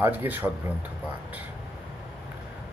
আজকের সদ্গ্রন্থ পাঠ।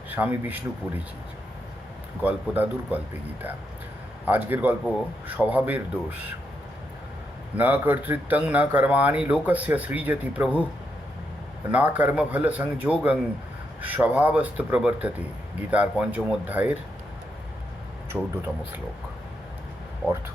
স্বামী বিষ্ণু পরিচিত। গল্প দাদুর গল্পে গীতা। আজকের গল্প স্বভাবের দোষ। ন কর্তৃত্বং, ন কর্মাণি লোকস্য সৃজতি প্রভু। না কর্মফল সংযোগং স্বভাবস্থ প্রবর্ততে। গীতার পঞ্চম অধ্যায়ের চৌদ্দতম শ্লোক। অর্থ।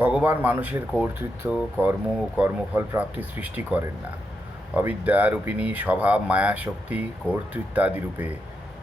ভগবান মানুষের কর্তৃত্ব, কর্ম ও কর্মফল প্রাপ্তি সৃষ্টি করেন না। অবিদ্যা রূপিণী স্বভাব, মায়াশক্তি, কর্তৃত্বাদি রূপে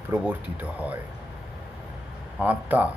প্রবর্তিত হয়। আত্মা,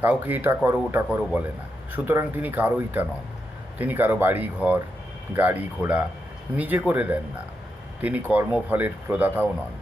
কাউকে এটা করো, ওটা করো বলে না। সুতরাং তিনি কারোই তা নন। তিনি কারও বাড়ি, ঘর, গাড়ি, ঘোড়া নিজে করে দেন না। তিনি কর্মফলের প্রদাতাও নন।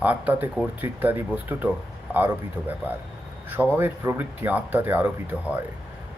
আত্মাতে কর্তৃত্বাদি বস্তুত আরোপিত ব্যাপার। স্বভাবের প্রবৃত্তি আত্মাতে আরোপিত হয়।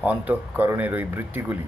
অন্তঃকরণের ওই বৃত্তিগুলি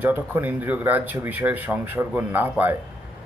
যতক্ষণ ইন্দ্রিয়গ্রাহ্য বিষয়ের সংসর্গ না পায়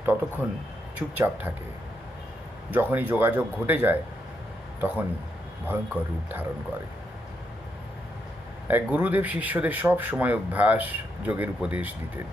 ততক্ষণ চুপচাপ থাকে। যখনই যোগাযোগ ঘটে যায়, তখনই ভয়ঙ্কর রূপ ধারণ করে। এক গুরুদেব শিষ্যদের সব সময় অভ্যাস যোগের উপদেশ দিতেন।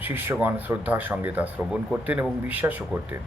শিষ্যগণ শ্রদ্ধার সঙ্গে তা শ্রবণ করতেন এবং বিশ্বাসও করতেন।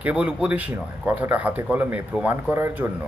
কেবল উপদেশই নয়, কথাটা হাতে কলমে প্রমাণ করার জন্য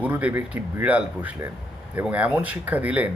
গুরুদেব একটি বিড়াল পুষলেন এবং এমন শিক্ষা দিলেন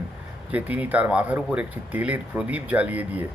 যে তিনি তার মাথার উপর একটি তেলের প্রদীপ জ্বালিয়ে দিয়ে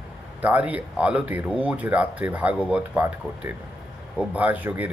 তারই আলোতে রোজ রাত্রে ভাগবত পাঠ করতেন। অভ্যাস যোগের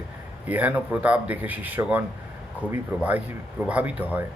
এহেন প্রতাপ দেখে শিষ্যগণ খুবই প্রভাবিত হয়।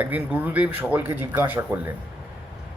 একদিন গুরুদেব সকলকে জিজ্ঞাসা করলেন,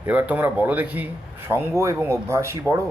এবার তোমরা বলো দেখি, সঙ্গ এবং অভ্যাসই বড়?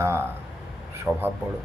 না, স্বভাব বড়।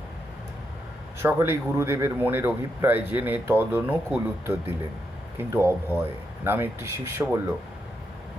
সকলেই গুরুদেবের মনের অভিপ্রায় জেনে তদনুকূল উত্তর দিলেন, কিন্তু অভয় নামে একটি শিষ্য বলল,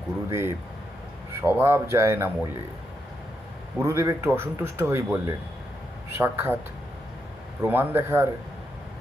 গুরুদেব, স্বভাব যায় না মোলে। গুরুদেব একটু অসন্তুষ্ট হয়ে বললেন, সাক্ষাৎ প্রমাণ দেখার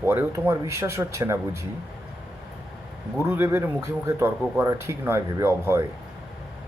পরেও তোমার বিশ্বাস হচ্ছে না বুঝি? গুরুদেবের মুখে মুখে তর্ক করা ঠিক নয় ভেবে অভয়।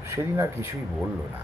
সেদিন আর কিছুই বলল না।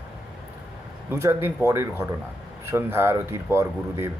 দু চার দিন পরের ঘটনা। সন্ধ্যা আরতির পর গুরুদেব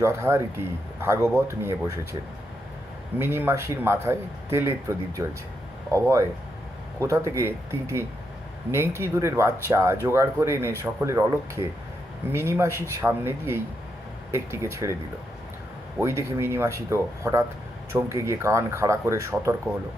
যথারীতি ভাগবত নিয়ে বসেছেন। মিনি মাসির মাথায় তেলের প্রদীপ জ্বলছে। অভয়, কোথা থেকে তিনটি নেংটি দূরের বাচ্চা জোগাড় করে এনে সকলের অলক্ষ্যে মিনিমাসির সামনে দিয়েই একটিকে ছেড়ে দিল। ওই দেখে মিনিমাসি তো হঠাৎ চমকে গিয়ে কান খাড়া করে সতর্ক হলো।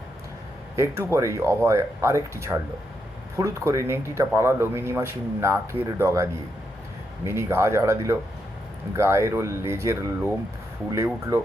একটু পরেই অভয় আরেকটি ছাড়ল। ফুরুত করে নেংটিটা পালালো মিনিমাসির নাকের ডগা দিয়ে। মিনি গা ঝাড়া দিল। গায়ের ও লেজের লোম ফুলে উঠল।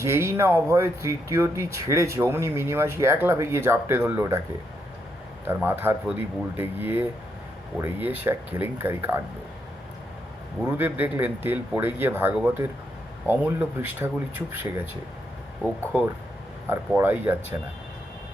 যেই না অভয় তৃতীয়টি ছেড়েছে, অমনি মিনিমাসি এক লাফে গিয়ে জাপটে ধরলো ওটাকে। তার মাথার প্রদীপ উল্টে গিয়ে পড়ে গিয়ে সে এক কেলেঙ্কারি কাটল গুরুদেব দেখলেন তেল পড়ে গিয়ে ভাগবতের অমূল্য পৃষ্ঠাগুলি চুপসে গেছে। অক্ষর আর পড়াই যাচ্ছে না।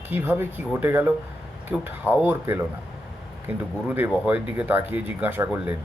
কীভাবে কি ঘটে গেল কেউ ঠাওর পেল না। কিন্তু গুরুদেব অভয়ের দিকে তাকিয়ে জিজ্ঞাসা করলেন,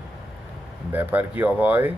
ব্যাপার কি অভয়?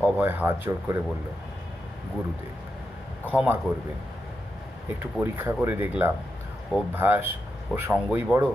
অভয় হাত জোড় করে বলল, গুরুদেব, ক্ষমা করবেন। একটু পরীক্ষা করে দেখলাম, অভ্যাস ও সঙ্গই বড়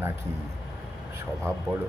নাকি স্বভাব বড়?